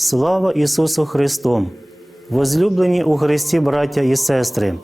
Слава Ісусу Христу! Возлюблені у Христі, браття і сестри!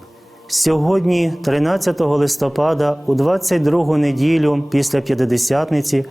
Сьогодні, 13 листопада, у 22 неділю після П'ятидесятниці,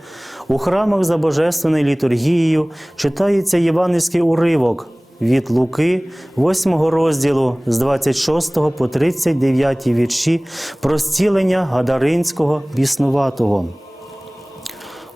у храмах за Божественною літургією читається євангельський уривок від Луки, 8 розділу з 26 по 39 вірші про зцілення Гадаринського біснуватого.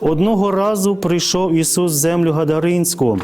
Одного разу прийшов Ісус в землю Гадаринську,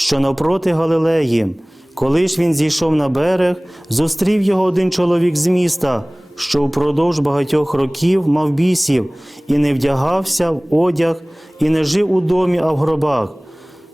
що навпроти Галилеї. Коли ж він зійшов на берег, зустрів його один чоловік з міста, що впродовж багатьох років мав бісів, і не вдягався в одяг, і не жив у домі, а в гробах.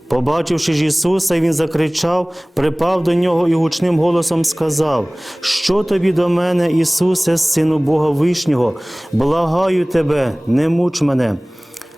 Побачивши ж Ісуса, він закричав, припав до нього і гучним голосом сказав: Що тобі до мене, Ісусе, сину Бога Вишнього? Благаю тебе, не муч мене.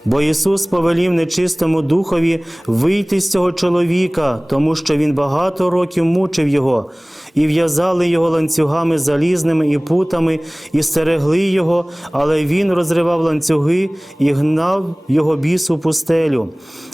Бо Ісус повелів нечистому духові вийти з цього чоловіка, тому що він багато років мучив його, і в'язали його ланцюгами залізними і путами, і стерегли його, але він розривав ланцюги і гнав його біс у пустелю.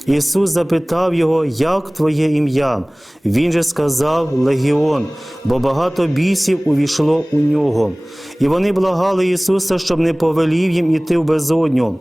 Ісус запитав його, як твоє ім'я? Він же сказав Легіон, бо багато бісів увійшло у нього. І вони благали Ісуса, щоб не повелів їм іти в безодню.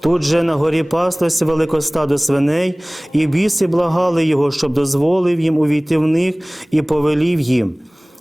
Тут же на горі паслося велике стадо свиней, і біси благали його, щоб дозволив їм увійти в них і повелів їм.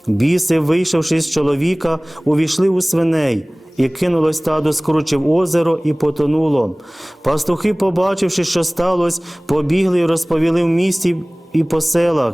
Біси, вийшовши з чоловіка, увійшли у свиней, і кинулось стадо, скручив озеро і потонуло. Пастухи, побачивши, що сталося, побігли і розповіли в місті і по селах.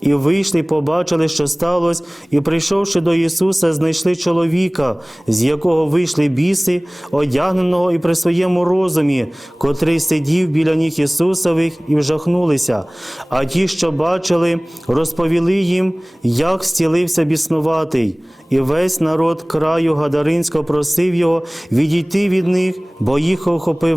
І вийшли, побачили, що сталося, і, прийшовши до Ісуса, знайшли чоловіка, з якого вийшли біси, одягненого і при своєму розумі, котрий сидів біля ніг Ісусових, і вжахнулися. А ті, що бачили, розповіли їм, як зцілився біснуватий. І весь народ краю Гадаринського просив його відійти від них, бо їх охопив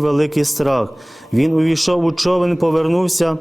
великий страх. Він увійшов у човен, повернувся.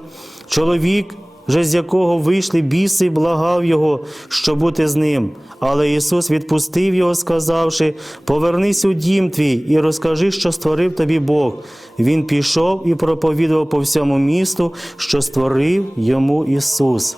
Чоловік вже з якого вийшли біси, благав його, щоб бути з ним. Але Ісус відпустив його, сказавши: Повернись у дім твій і розкажи, що створив тобі Бог. Він пішов і проповідував по всьому місту, що створив йому Ісус.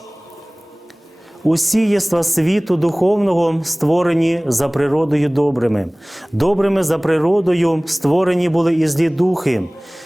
Усі єства світу духовного створені за природою добрими. Добрими за природою створені були і злі духи.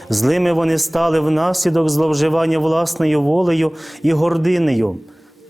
Злими вони стали внаслідок зловживання власною волею і гординею.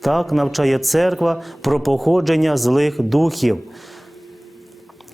Так навчає церква про походження злих духів.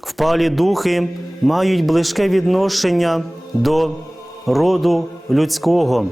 Впалі духи мають близьке відношення до роду людського.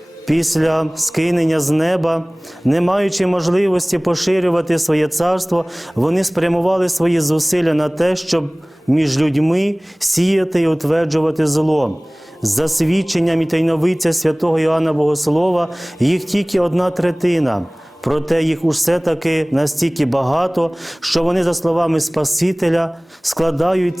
Після скинення з неба, не маючи можливості поширювати своє царство, вони спрямували свої зусилля на те, щоб між людьми сіяти і утверджувати зло. За свідченням і тайновиця святого Іоанна Богослова, їх тільки одна третина. Проте їх усе таки настільки багато, що вони, за словами Спасителя, складають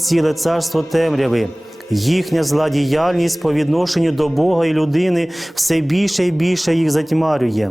ціле царство темряви. Їхня зла діяльність по відношенню до Бога і людини все більше і більше їх затьмарює.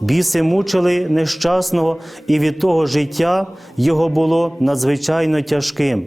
Біси мучили нещасного, і від того життя його було надзвичайно тяжким.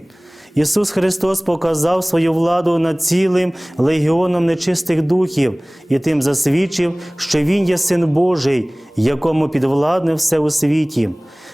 Ісус Христос показав свою владу над цілим легіоном нечистих духів і тим засвідчив, що Він є Син Божий, якому підвладне все у світі.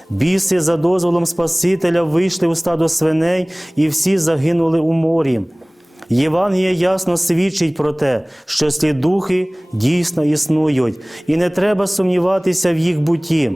Біси за дозволом Спасителя вийшли у стадо свиней, і всі загинули у морі. Євангеліє ясно свідчить про те, що ці духи дійсно існують, і не треба сумніватися в їх буті.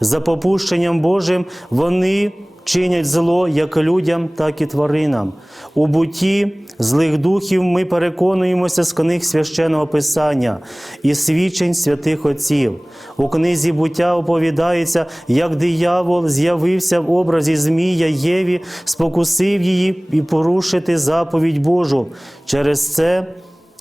За попущенням Божим вони чинять зло як людям, так і тваринам. У буті злих духів ми переконуємося з книг священного Писання і свідчень святих Отців. У книзі буття оповідається, як диявол з'явився в образі Змія Єві, спокусив її і порушити заповідь Божу. Через це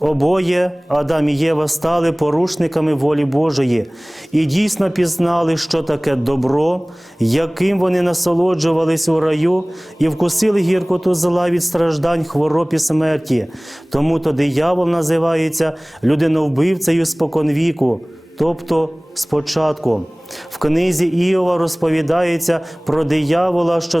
Обоє Адам і Єва стали порушниками волі Божої і дійсно пізнали, що таке добро, яким вони насолоджувались у раю, і вкусили гіркоту зла від страждань, хвороб і смерті. Тому то диявол називається людиновбивцею споконвіку, тобто спочатку. В книзі Іова розповідається про диявола, що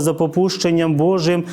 за попущенням Божим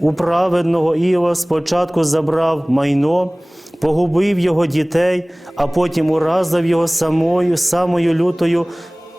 у праведного Іова спочатку забрав майно, погубив його дітей, а потім уразив його самою, самою лютою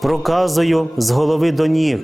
проказою з голови до ніг.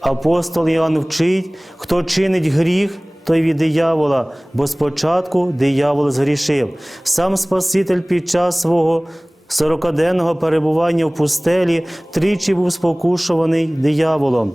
Апостол Іоанн вчить, хто чинить гріх, той від диявола, бо спочатку диявол згрішив. Сам Спаситель під час свого сорокаденного перебування в пустелі тричі був спокушуваний дияволом.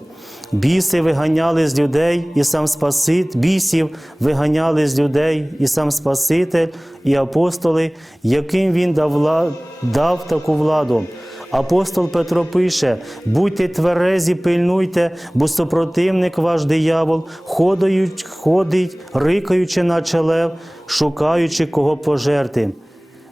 Біси виганяли з людей, і сам Спаситель, бісів виганяли з людей, і сам Спаситель, і апостоли, яким він дав, дав таку владу. Апостол Петро пише: будьте тверезі, пильнуйте, бо супротивник ваш диявол ходить, ходить, рикаючи наче лев, шукаючи кого пожерти.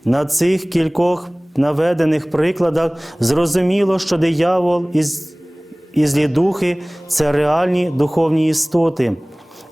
На цих кількох наведених прикладах зрозуміло, що диявол із і злі духи це реальні духовні істоти,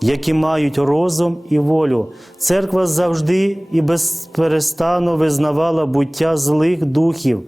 які мають розум і волю. Церква завжди і безперестанно визнавала буття злих духів.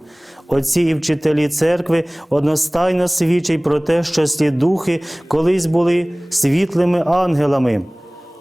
Отці і вчителі церкви одностайно свідчать про те, що ці духи колись були світлими ангелами.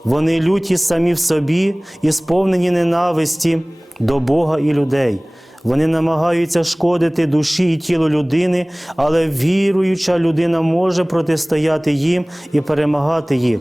Вони люті самі в собі і сповнені ненависті до Бога і людей. Вони намагаються шкодити душі і тілу людини, але віруюча людина може протистояти їм і перемагати їх.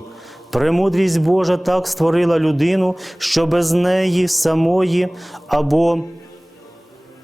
Премудрість Божа так створила людину, що без неї самої або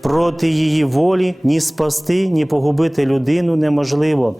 проти її волі ні спасти, ні погубити людину неможливо.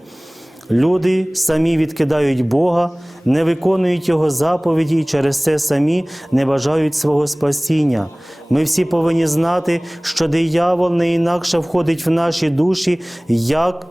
Люди самі відкидають Бога, не виконують Його заповіді і через це самі не бажають свого спасіння. Ми всі повинні знати, що диявол не інакше входить в наші душі, як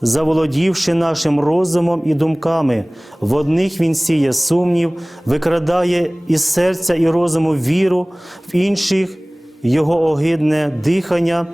заволодівши нашим розумом і думками. В одних він сіє сумнів, викрадає із серця і розуму віру, в інших його огидне дихання,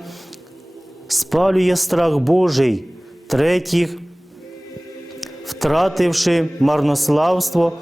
спалює страх Божий, третіх Втративши марнославство,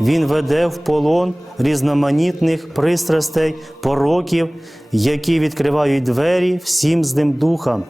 він веде в полон різноманітних пристрастей, пороків, які відкривають двері всім злим духам.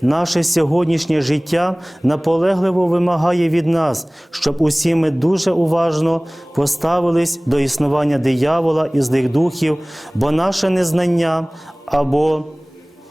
Наше сьогоднішнє життя наполегливо вимагає від нас, щоб усі ми дуже уважно поставились до існування диявола і злих духів, бо наше незнання або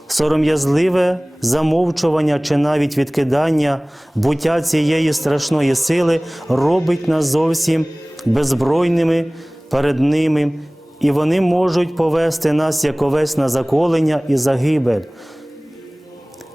сором'язливе замовчування чи навіть відкидання буття цієї страшної сили робить нас зовсім беззбройними перед ними, і вони можуть повести нас як овець на заколення і загибель.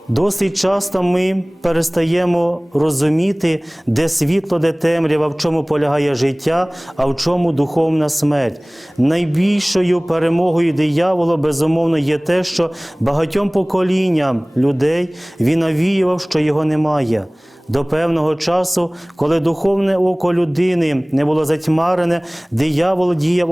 Досить часто ми перестаємо розуміти, де світло, де темрява, в чому полягає життя, а в чому духовна смерть. Найбільшою перемогою диявола, безумовно, є те, що багатьом поколінням людей він навіював, що його немає. До певного часу, коли духовне око людини не було затьмарене, диявол діяв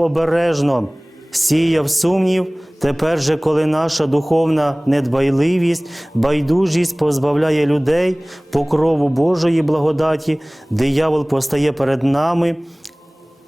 обережно, сіяв сумнів. Тепер же, коли наша духовна недбайливість, байдужість позбавляє людей покрову Божої благодаті, диявол постає перед нами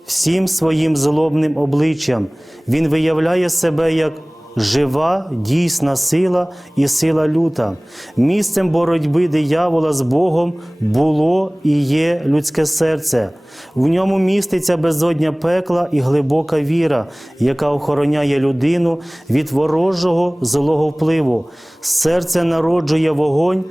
всім своїм злобним обличчям. Він виявляє себе як жива, дійсна сила і сила люта. Місцем боротьби диявола з Богом було і є людське серце. В ньому міститься безодня пекла і глибока віра, яка охороняє людину від ворожого злого впливу. Серце народжує вогонь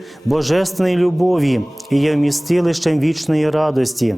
божественної любові і є вмістилищем вічної радості.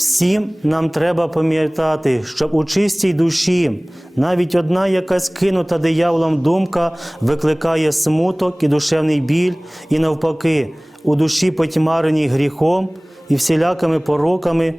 Всім нам треба пам'ятати, що у чистій душі навіть одна якась кинута дияволом думка викликає смуток і душевний біль, і навпаки, у душі потьмареній гріхом і всілякими пороками,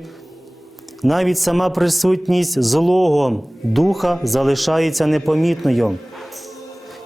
навіть сама присутність злого духа залишається непомітною.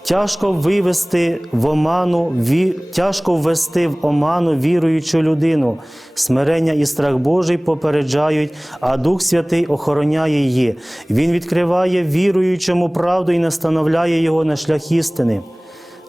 Тяжко вивести в оману, ві... тяжко ввести в оману віруючу людину. Смирення і страх Божий попереджають, а Дух Святий охороняє її. Він відкриває віруючому правду і настановляє його на шлях істини.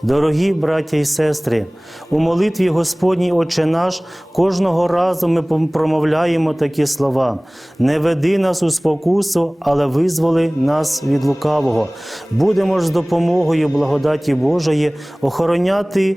Дорогі браття і сестри, у молитві Господній Отче наш кожного разу ми промовляємо такі слова: не веди нас у спокусу, але визволи нас від лукавого. Будемо ж з допомогою благодаті Божої охороняти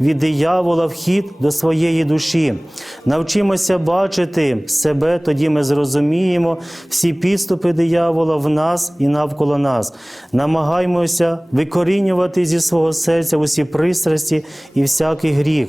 від диявола вхід до своєї душі. Навчимося бачити себе, тоді ми зрозуміємо всі підступи диявола в нас і навколо нас. Намагаймося викорінювати зі свого серця усі пристрасті і всякий гріх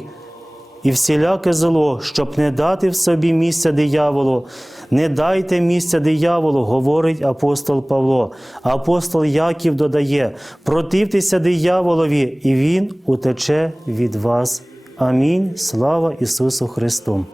і всіляке зло, щоб не дати в собі місця дияволу. Не дайте місця дияволу, говорить апостол Павло. Апостол Яків додає: противтеся дияволові, і він утече від вас. Амінь. Слава Ісусу Христу!